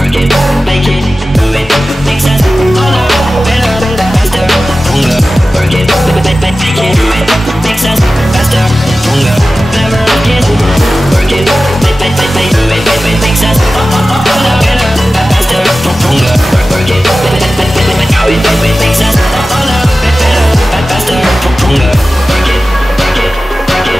break it, make it.